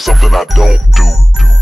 Something I don't do.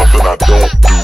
something I don't do.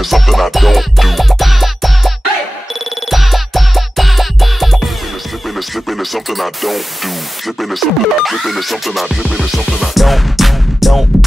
Is something I don't do. Slipping is is something I don't do. Is something I slipping is something I something I don't don't.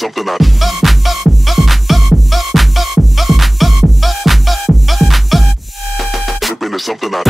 something I dip is something I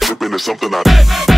dip is something I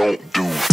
don't do